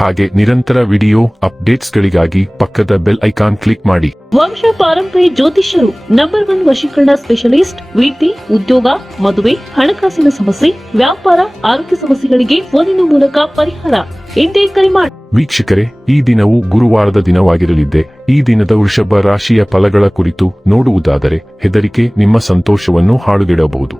ಹಾಗೆ ನಿರಂತರ ವಿಡಿಯೋ ಅಪ್ಡೇಟ್ಸ್ಗಳಿಗಾಗಿ ಪಕ್ಕದ ಬೆಲ್ ಐಕಾನ್ ಕ್ಲಿಕ್ ಮಾಡಿ. ವಂಶ ಪಾರಂಪರ್ಯ ಜ್ಯೋತಿಷ್ಯರು ನಂಬರ್ ಒನ್ ವಶೀಕರಣ ಸ್ಪೆಷಲಿಸ್ಟ್ ವಿದ್ಯೆ ಉದ್ಯೋಗ ಮದುವೆ ಹಣಕಾಸಿನ ಸಮಸ್ಯೆ ವ್ಯಾಪಾರ ಆರೋಗ್ಯ ಸಮಸ್ಯೆಗಳಿಗೆ ಫೋನಿನ ಮೂಲಕ ಪರಿಹಾರ. ಇಂದೇ ಕರೆ ಮಾಡಿ ವೀಕ್ಷಕರೇ ಈ ದಿನವು ಗುರುವಾರದ ದಿನವಾಗಿರಲಿದ್ದೆ. ಈ ದಿನದ ವೃಷಭ ರಾಶಿಯ ಫಲಗಳ ಕುರಿತು ನೋಡುವುದಾದರೆ ಹೆದರಿಕೆ ನಿಮ್ಮ ಸಂತೋಷವನ್ನು ಹಾಳುಗೆಡಬಹುದು.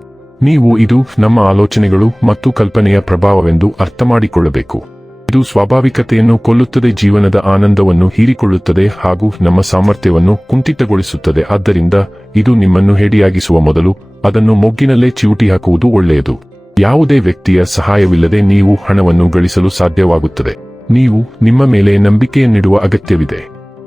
ನೀವು ಇದು ನಮ್ಮ ಆಲೋಚನೆಗಳು ಮತ್ತು ಕಲ್ಪನೆಯ ಪ್ರಭಾವವೆಂದು ಅರ್ಥ ಮಾಡಿಕೊಳ್ಳಬೇಕು ಇದು ಸ್ವಾಭಾವಿಕತೆಯನ್ನು ಕೊಲ್ಲುತ್ತದೆ, ಜೀವನದ ಆನಂದವನ್ನು ಹೀರಿಕೊಳ್ಳುತ್ತದೆ ಹಾಗೂ ನಮ್ಮ ಸಾಮರ್ಥ್ಯವನ್ನು ಕುಂಠಿತಗೊಳಿಸುತ್ತದೆ. ಆದ್ದರಿಂದ ಇದು ನಿಮ್ಮನ್ನು ಹೇಡಿಯಾಗಿಸುವ ಮೊದಲು ಅದನ್ನು ಮೊಗ್ಗಿನಲ್ಲೇ ಚಿವುಟಿ ಹಾಕುವುದು ಒಳ್ಳೆಯದು. ಯಾವುದೇ ವ್ಯಕ್ತಿಯ ಸಹಾಯವಿಲ್ಲದೆ ನೀವು ಹಣವನ್ನು ಗಳಿಸಲು ಸಾಧ್ಯವಾಗುತ್ತದೆ. ನೀವು ನಿಮ್ಮ ಮೇಲೆ ನಂಬಿಕೆಯನ್ನಿಡುವ ಅಗತ್ಯವಿದೆ.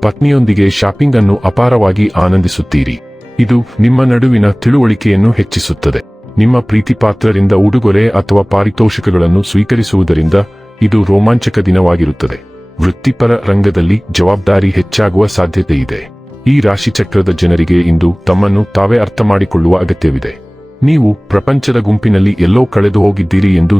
ಪತ್ನಿಯೊಂದಿಗೆ ಶಾಪಿಂಗ್ ಅನ್ನು ಅಪಾರವಾಗಿ ಆನಂದಿಸುತ್ತೀರಿ. ಇದು ನಿಮ್ಮ ನಡುವಿನ ತಿಳುವಳಿಕೆಯನ್ನು ಹೆಚ್ಚಿಸುತ್ತದೆ. ನಿಮ್ಮ ಪ್ರೀತಿಪಾತ್ರರಿಂದ ಉಡುಗೊರೆ ಅಥವಾ ಪಾರಿತೋಷಕಗಳನ್ನು ಸ್ವೀಕರಿಸುವುದರಿಂದ ಇದು ರೋಮಾಂಚಕ ದಿನವಾಗಿರುತ್ತದೆ. ವೃತ್ತಿಪರ ರಂಗದಲ್ಲಿ ಜವಾಬ್ದಾರಿ ಹೆಚ್ಚಾಗುವ ಸಾಧ್ಯತೆ ಇದೆ ಈ ರಾಶಿಚಕ್ರದ ಜನರಿಗೆ ಇಂದು ತಮ್ಮನ್ನು ತಾವೇ ಅರ್ಥ ಮಾಡಿಕೊಳ್ಳುವ ಅಗತ್ಯವಿದೆ. ನೀವು ಪ್ರಪಂಚದ ಗುಂಪಿನಲ್ಲಿ ಎಲ್ಲೋ ಕಳೆದು ಹೋಗಿದ್ದೀರಿ ಎಂದು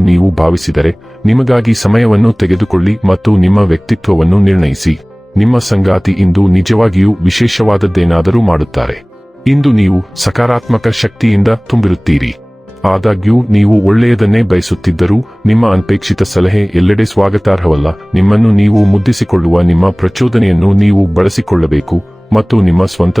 ನೀವು ಭಾವಿಸಿದರೆ, ನಿಮಗಾಗಿ ಸಮಯವನ್ನು ತೆಗೆದುಕೊಳ್ಳಿ ಮತ್ತು ನಿಮ್ಮ ವ್ಯಕ್ತಿತ್ವವನ್ನು ನಿರ್ಣಯಿಸಿ. ನಿಮ್ಮ ಸಂಗಾತಿ ಇಂದು ನಿಜವಾಗಿಯೂ ವಿಶೇಷವಾದದ್ದೇನಾದರೂ ಮಾಡುತ್ತಾರೆ. ಇಂದು ನೀವು ಸಕಾರಾತ್ಮಕ ಶಕ್ತಿಯಿಂದ ತುಂಬಿರುತ್ತೀರಿ. ಆದಾಗ್ಯೂ, ನೀವು ಒಳ್ಳೆಯದನ್ನೇ ಬಯಸುತ್ತಿದ್ದರೂ, ನಿಮ್ಮ ಅನ್ಪೇಕ್ಷಿತ ಸಲಹೆ ಎಲ್ಲೆಡೆ ಸ್ವಾಗತಾರ್ಹವಲ್ಲ. ನಿಮ್ಮನ್ನು ನೀವು ಮುದ್ದಿಸಿಕೊಳ್ಳುವ ನಿಮ್ಮ ಪ್ರಚೋದನೆಯನ್ನು ನೀವು ಬಳಸಿಕೊಳ್ಳಬೇಕು ಮತ್ತು ನಿಮ್ಮ ಸ್ವಂತ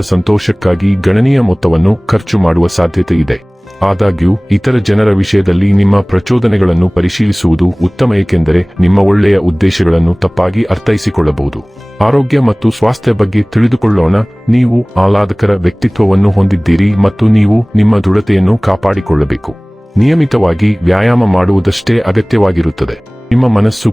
ಸಂತೋಷಕ್ಕಾಗಿ ಗಣನೀಯ ಮೊತ್ತವನ್ನು ಖರ್ಚು ಮಾಡುವ ಸಾಧ್ಯತೆ ಇದೆ. ಆದಾಗ್ಯೂ, ಇತರ ಜನರ ವಿಷಯದಲ್ಲಿ ನಿಮ್ಮ ಪ್ರಚೋದನೆಗಳನ್ನು ಪರಿಶೀಲಿಸುವುದು ಉತ್ತಮ, ಏಕೆಂದರೆ ನಿಮ್ಮ ಒಳ್ಳೆಯ ಉದ್ದೇಶಗಳನ್ನು ತಪ್ಪಾಗಿ ಅರ್ಥೈಸಿಕೊಳ್ಳಬಹುದು. ಆರೋಗ್ಯ ಮತ್ತು ಸ್ವಾಸ್ಥ್ಯ ಬಗ್ಗೆ ತಿಳಿದುಕೊಳ್ಳೋಣ. ನೀವು ಆಹ್ಲಾದಕರ ವ್ಯಕ್ತಿತ್ವವನ್ನು ಹೊಂದಿದ್ದೀರಿ ಮತ್ತು ನೀವು ನಿಮ್ಮ ದೃಢತೆಯನ್ನು ಕಾಪಾಡಿಕೊಳ್ಳಬೇಕು. ನಿಯಮಿತವಾಗಿ ವ್ಯಾಯಾಮ ಮಾಡುವುದಷ್ಟೇ ಅಗತ್ಯವಾಗಿರುತ್ತದೆ. ನಿಮ್ಮ ಮನಸ್ಸು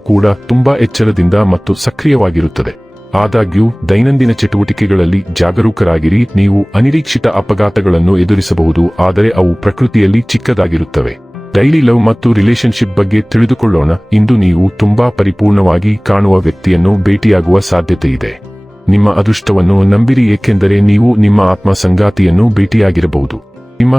ಕೂಡ ತುಂಬಾ ಎಚ್ಚರದಿಂದ ಮತ್ತು ಸಕ್ರಿಯವಾಗಿರುತ್ತದೆ. ಆದಾಗ್ಯೂ, ದೈನಂದಿನ ಚಟುವಟಿಕೆಗಳಲ್ಲಿ ಜಾಗರೂಕರಾಗಿರಿ, ನೀವು ಅನಿರೀಕ್ಷಿತ ಅಪಘಾತಗಳನ್ನು ಎದುರಿಸಬಹುದು, ಆದರೆ ಅವು ಪ್ರಕೃತಿಯಲ್ಲಿ ಚಿಕ್ಕದಾಗಿರುತ್ತವೆ. ಡೈಲಿ ಲವ್ ಮತ್ತು ರಿಲೇಶನ್ಶಿಪ್ ಬಗ್ಗೆ ತಿಳಿದುಕೊಳ್ಳೋಣ, ಇಂದು ನೀವು ತುಂಬಾ ಪರಿಪೂರ್ಣವಾಗಿ ಕಾಣುವ ವ್ಯಕ್ತಿಯನ್ನು ಭೇಟಿಯಾಗುವ ಸಾಧ್ಯತೆ ಇದೆ ನಿಮ್ಮ ಅದೃಷ್ಟವನ್ನು ನಂಬಿರಿ, ಏಕೆಂದರೆ ನೀವು ನಿಮ್ಮ ಆತ್ಮ ಸಂಗಾತಿಯನ್ನು ಭೇಟಿಯಾಗಿರಬಹುದು. ನಿಮ್ಮ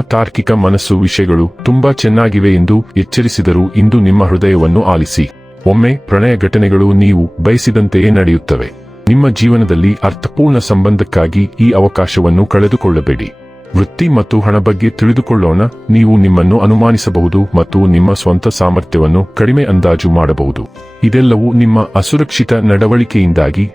ತಾರ್ಕಿಕ ಮನಸ್ಸು ವಿಷಯಗಳು ತುಂಬಾ ಚೆನ್ನಾಗಿವೆ ಎಂದು ಎಚ್ಚರಿಸಿದರೂ ಇಂದು ನಿಮ್ಮ ಹೃದಯವನ್ನು ಆಲಿಸಿ. ಒಮ್ಮೆ ಪ್ರಣಯ ಘಟನೆಗಳು ನೀವು ಬಯಸಿದಂತೆಯೇ ನಡೆಯುತ್ತವೆ. ನಿಮ್ಮ ಜೀವನದಲ್ಲಿ ಅರ್ಥಪೂರ್ಣ ಸಂಬಂಧಕ್ಕಾಗಿ ಈ ಅವಕಾಶವನ್ನು ಕಳೆದುಕೊಳ್ಳಬೇಡಿ. ವೃತ್ತಿ ಮತ್ತು ಹಣ ಬಗ್ಗೆ ತಿಳಿದುಕೊಳ್ಳೋಣ, ನೀವು ನಿಮ್ಮನ್ನು ಅನುಮಾನಿಸಬಹುದು ಮತ್ತು ನಿಮ್ಮ ಸ್ವಂತ ಸಾಮರ್ಥ್ಯವನ್ನು ಕಡಿಮೆ ಅಂದಾಜು ಮಾಡಬಹುದು. ಇದೆಲ್ಲವೂ ನಿಮ್ಮ ಅಸುರಕ್ಷಿತ ನಡವಳಿಕೆಯಿಂದಾಗಿ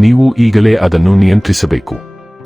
ನೀವು ಈಗಲೇ ಅದನ್ನು ನಿಯಂತ್ರಿಸಬೇಕು.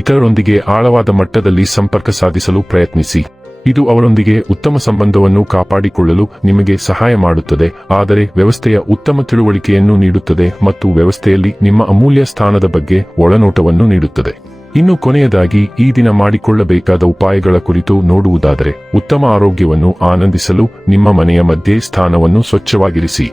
ಇತರರೊಂದಿಗೆ ಆಳವಾದ ಮಟ್ಟದಲ್ಲಿ ಸಂಪರ್ಕ ಸಾಧಿಸಲು ಪ್ರಯತ್ನಿಸಿ. ಇದು ಅವರೊಂದಿಗೆ ಉತ್ತಮ ಸಂಬಂಧವನ್ನು ಕಾಪಾಡಿಕೊಳ್ಳಲು ನಿಮಗೆ ಸಹಾಯ ಮಾಡುತ್ತದೆ, ಆದರೆ ವ್ಯವಸ್ಥೆಯ ಉತ್ತಮ ತಿಳುವಳಿಕೆಯನ್ನು ನೀಡುತ್ತದೆ ಮತ್ತು ವ್ಯವಸ್ಥೆಯಲ್ಲಿ ನಿಮ್ಮ ಅಮೂಲ್ಯ ಸ್ಥಾನದ ಬಗ್ಗೆ ಒಳನೋಟವನ್ನು ನೀಡುತ್ತದೆ. ಇನ್ನು ಕೊನೆಯದಾಗಿ, ಈ ದಿನ ಮಾಡಿಕೊಳ್ಳಬೇಕಾದ ಉಪಾಯಗಳ ಕುರಿತು ನೋಡುವುದಾದರೆ, ಉತ್ತಮ ಆರೋಗ್ಯವನ್ನು ಆನಂದಿಸಲು ನಿಮ್ಮ ಮನೆಯ ಮಧ್ಯೆ ಸ್ಥಾನವನ್ನು ಸ್ವಚ್ಛವಾಗಿರಿಸಿ.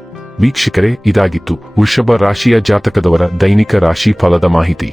ವೀಕ್ಷಕರೇ, ಇದಾಗಿತ್ತು ವೃಷಭ ರಾಶಿಯ ಜಾತಕದವರ ದೈನಿಕ ರಾಶಿ ಫಲದ ಮಾಹಿತಿ.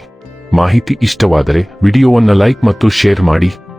ಮಾಹಿತಿ ಇಷ್ಟವಾದರೆ ವಿಡಿಯೋವನ್ನು ಲೈಕ್ ಮತ್ತು ಶೇರ್ ಮಾಡಿ.